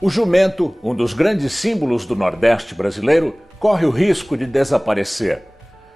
O jumento, um dos grandes símbolos do Nordeste brasileiro, corre o risco de desaparecer.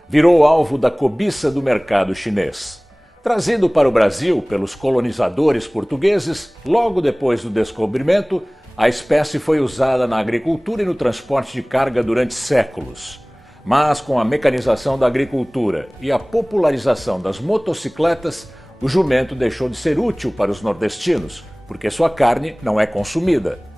Virou alvo da cobiça do mercado chinês. Trazido para o Brasil pelos colonizadores portugueses, logo depois do descobrimento, a espécie foi usada na agricultura e no transporte de carga durante séculos. Mas com a mecanização da agricultura e a popularização das motocicletas, o jumento deixou de ser útil para os nordestinos, porque sua carne não é consumida.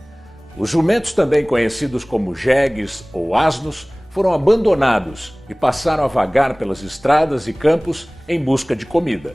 Os jumentos, também conhecidos como jegues ou asnos, foram abandonados e passaram a vagar pelas estradas e campos em busca de comida.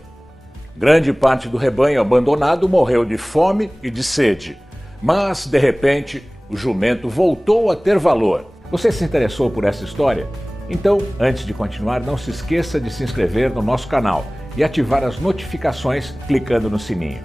Grande parte do rebanho abandonado morreu de fome e de sede, mas, de repente, o jumento voltou a ter valor. Você se interessou por essa história? Então, antes de continuar, não se esqueça de se inscrever no nosso canal e ativar as notificações clicando no sininho.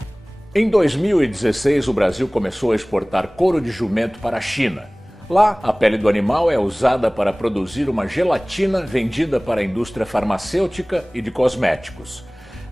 Em 2016, o Brasil começou a exportar couro de jumento para a China. Lá, a pele do animal é usada para produzir uma gelatina vendida para a indústria farmacêutica e de cosméticos.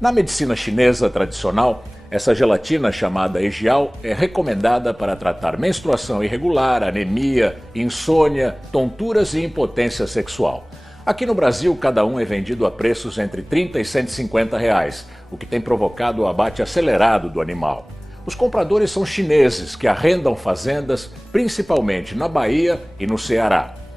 Na medicina chinesa tradicional, essa gelatina chamada egial é recomendada para tratar menstruação irregular, anemia, insônia, tonturas e impotência sexual. Aqui no Brasil, cada um é vendido a preços entre 30 e 150 reais, o que tem provocado o abate acelerado do animal. Os compradores são chineses que arrendam fazendas, principalmente na Bahia e no Ceará.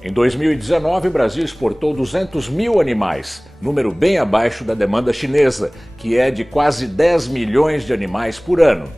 Em 2019, o Brasil exportou 200 mil animais, número bem abaixo da demanda chinesa, que é de quase 10 milhões de animais por ano.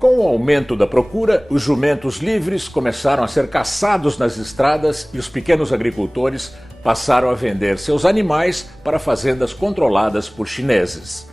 Com o aumento da procura, os jumentos livres começaram a ser caçados nas estradas e os pequenos agricultores passaram a vender seus animais para fazendas controladas por chineses.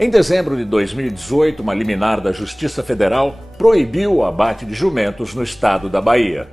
Em dezembro de 2018, uma liminar da Justiça Federal proibiu o abate de jumentos no estado da Bahia.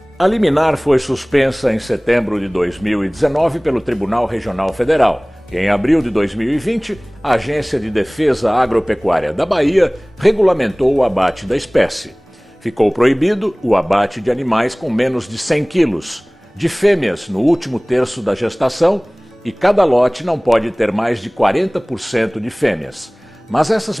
A liminar foi suspensa em setembro de 2019 pelo Tribunal Regional Federal em abril de 2020, a Agência de Defesa Agropecuária da Bahia regulamentou o abate da espécie. Ficou proibido o abate de animais com menos de 100 quilos, de fêmeas no último terço da gestação, e cada lote não pode ter mais de 40% de fêmeas. Mas essas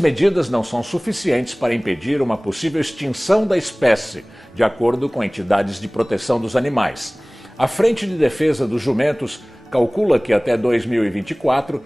medidas não são suficientes para impedir uma possível extinção da espécie, de acordo com entidades de proteção dos animais. A Frente de Defesa dos Jumentos calcula que até 2024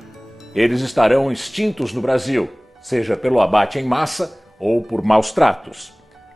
eles estarão extintos no Brasil, seja pelo abate em massa ou por maus tratos.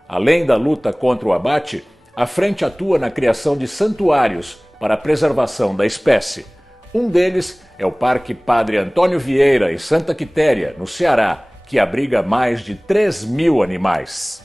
Além da luta contra o abate, a frente atua na criação de santuários para a preservação da espécie. Um deles é o Parque Padre Antônio Vieira, em Santa Quitéria, no Ceará, que abriga mais de 3 mil animais.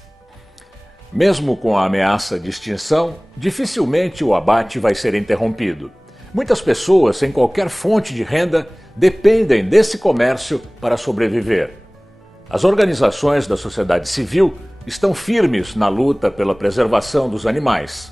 Mesmo com a ameaça de extinção, dificilmente o abate vai ser interrompido. Muitas pessoas, sem qualquer fonte de renda, dependem desse comércio para sobreviver. As organizações da sociedade civil estão firmes na luta pela preservação dos animais.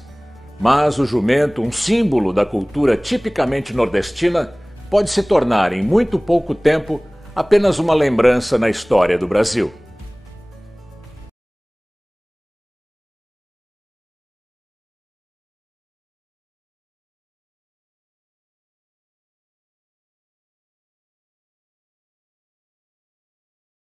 Mas o jumento, um símbolo da cultura tipicamente nordestina, pode se tornar em muito pouco tempo apenas uma lembrança na história do Brasil.